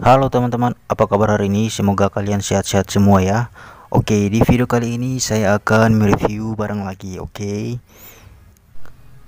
Halo teman-teman, apa kabar hari ini? Semoga kalian sehat-sehat semua ya. Oke, di video kali ini saya akan mereview barang lagi, oke.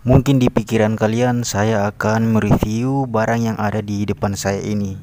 Mungkin di pikiran kalian saya akan mereview barang yang ada di depan saya ini.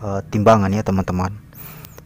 Uh, timbangan ya teman-teman.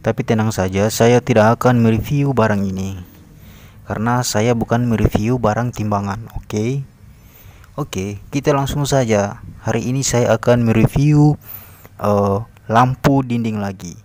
Tapi tenang saja, saya tidak akan mereview barang ini. Karena saya bukan mereview barang timbangan, oke. Oke, kita langsung saja. Hari ini saya akan mereview uh, lampu dinding lagi.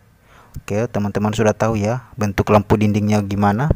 Oke teman-teman sudah tahu ya bentuk lampu dindingnya gimana.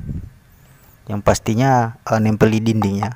Yang pastinya uh, nempel di dinding ya.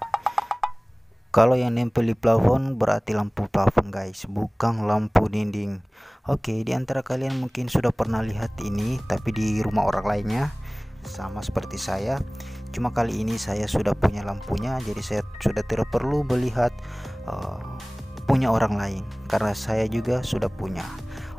Kalau yang nempel di plafon berarti lampu plafon guys bukan lampu dinding. Oke di antara kalian mungkin sudah pernah lihat ini tapi di rumah orang lainnya sama seperti saya. Cuma kali ini saya sudah punya lampunya jadi saya sudah tidak perlu melihat uh, punya orang lain. Karena saya juga sudah punya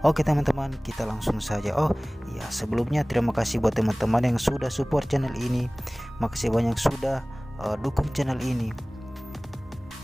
Oke teman-teman kita langsung saja. Oh ya sebelumnya terima kasih buat teman-teman yang sudah support channel ini. Makasih banyak sudah uh, dukung channel ini.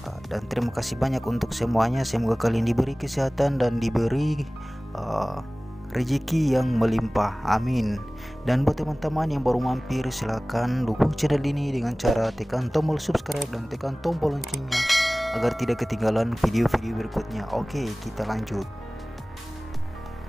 Uh, Dan terima kasih banyak untuk semuanya. Semoga kalian diberi kesehatan dan diberi uh, rezeki yang melimpah. Amin. Dan buat teman-teman yang baru mampir silahkan dukung channel ini dengan cara tekan tombol subscribe dan tekan tombol loncengnya agar tidak ketinggalan video-video berikutnya. Oke kita lanjut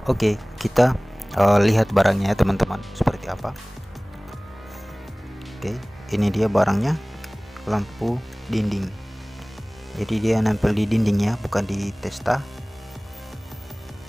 Oke, kita uh, lihat barangnya ya teman-teman seperti apa. Oke, ini dia barangnya lampu dinding. Jadi dia nempel di dinding ya, bukan di testa.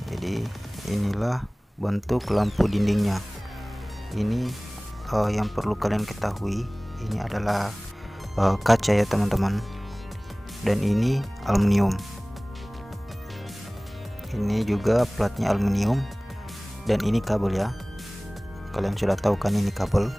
Jadi inilah bentuk lampu dindingnya. Ini uh, yang perlu kalian ketahui, ini adalah uh, kaca ya teman-teman. Dan ini aluminium ini juga platnya aluminium. Dan ini kabel ya. Kalian sudah tahu kan ini kabel.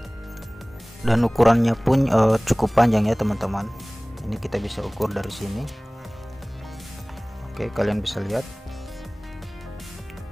Dan ukurannya pun uh, cukup panjang ya teman-teman. Ini kita bisa ukur dari sini. Oke kalian bisa lihat.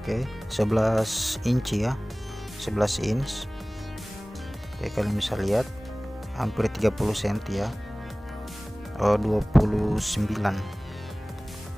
Oke 11 inci ya. 11 inch. Oke kalian bisa lihat. Hampir 30 cm ya. Oh, 29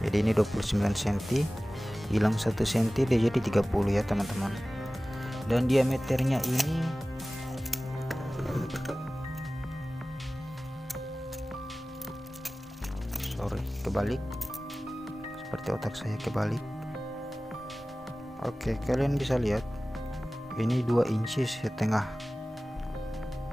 jadi ini 29 cm hilang 1 cm dia jadi 30 ya teman-teman. Dan diameternya ini sorry kebalik. Seperti otak saya kebalik. Oke kalian bisa lihat ini 2 inci setengah.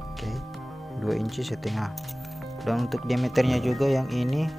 Oke 2 inci setengah. Dan untuk diameternya juga yang ini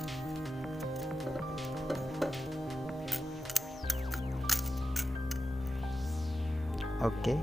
oke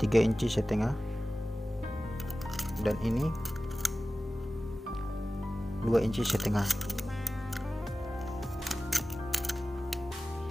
3 inci setengah. Dan ini 2 inci setengah.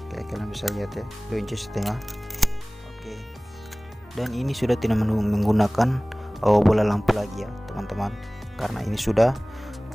Oke kalian bisa lihat ya 2 inci setengah. Oke. Dan ini sudah tidak menggunakan oh, bola lampu lagi ya teman-teman. Karena ini sudah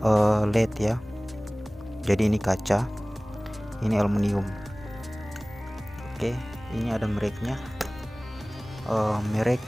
uh, LED ya. Jadi ini kaca ini aluminium. Oke ini ada mereknya uh, merek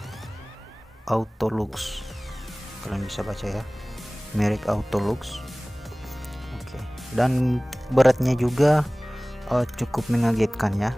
Autolux. Kalian bisa baca ya. Merek Autolux. Oke. Okay. dan beratnya juga uh, cukup mengagetkan ya.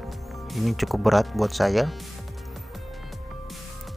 Ini cukup berat buat saya.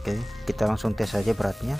Oke okay, kita langsung tes saja beratnya.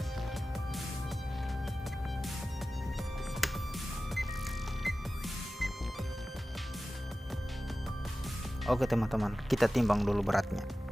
Oke teman-teman, kita timbang dulu beratnya.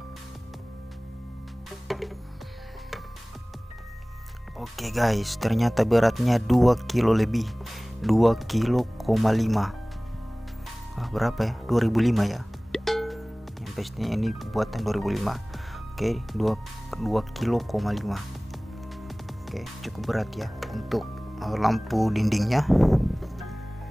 Oke guys, ternyata beratnya 2 kilo lebih. 2 kilo, 5. Ah, berapa ya? 2005 ya. Yang pastinya ini buatan 2005. Oke, 2 2 kilo, 5. Oke, cukup berat ya untuk uh, lampu dindingnya.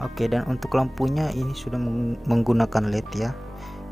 Oke, dan untuk lampunya ini sudah menggunakan LED ya.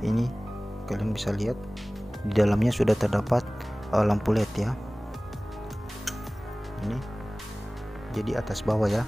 Ini kalian bisa lihat di dalamnya sudah terdapat uh, lampu led ya. Ini jadi atas bawah ya.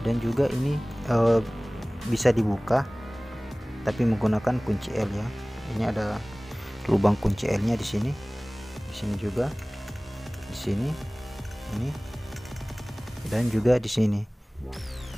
Dan juga ini uh, bisa dibuka tapi menggunakan kunci L ya. Ini ada lubang kunci L nya di sini. Di sini juga. Di sini. Ini. Dan juga di sini.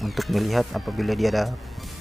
Untuk melihat apabila dia ada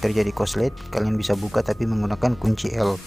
terjadi korslet kalian bisa buka tapi menggunakan kunci L.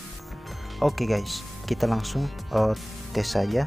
Oke okay guys kita langsung uh, tes saja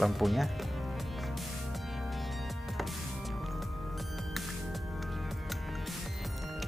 lampunya.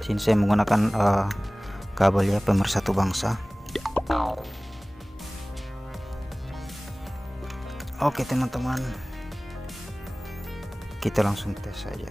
Sini saya menggunakan uh, kabel ya pemersatu bangsa. Oke teman-teman. Kita langsung tes saja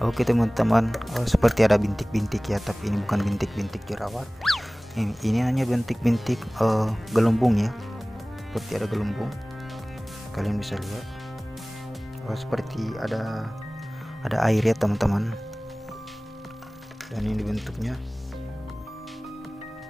oke teman-teman. Oh, seperti ada bintik-bintik ya tapi ini bukan bintik-bintik jerawat. Ini, ini hanya bintik-bintik uh, gelembung ya. Seperti ada gelembung. Kalian bisa lihat. Oh, seperti ada ada air ya teman-teman. Dan ini bentuknya.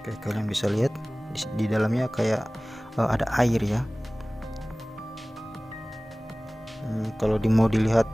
Oke kalian bisa lihat. Di, di dalamnya kayak uh, ada air ya. Hmm, kalau di mau dilihat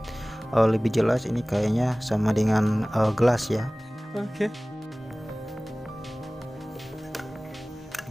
uh, lebih jelas ini kayaknya sama dengan uh, gelas ya. Oke. Okay.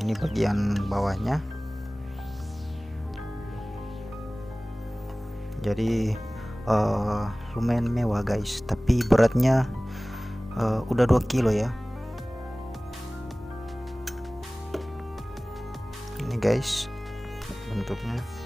ini bagian bawahnya. Jadi uh, lumayan mewah guys. Tapi beratnya uh, udah 2 kilo ya. Ini guys bentuknya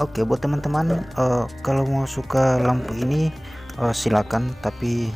Oke buat teman-teman uh, kalau mau suka lampu ini uh, silakan tapi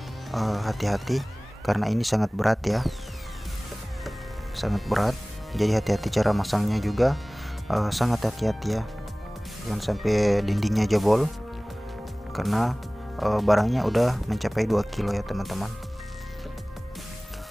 hati-hati uh, karena ini sangat berat ya. Sangat berat jadi hati-hati cara masangnya juga. Uh, sangat hati-hati ya jangan sampai dindingnya jebol karena uh, barangnya udah mencapai 2 kilo ya teman-teman.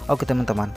Oke teman-teman.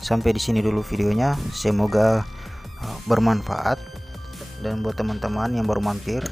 Sampai di sini dulu videonya semoga uh, bermanfaat dan buat teman-teman yang baru mampir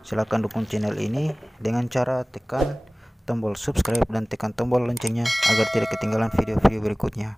silahkan dukung channel ini dengan cara tekan tombol subscribe dan tekan tombol loncengnya agar tidak ketinggalan video-video berikutnya.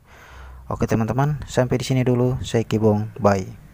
Oke teman-teman, sampai di sini dulu. Saya Kibong. Bye.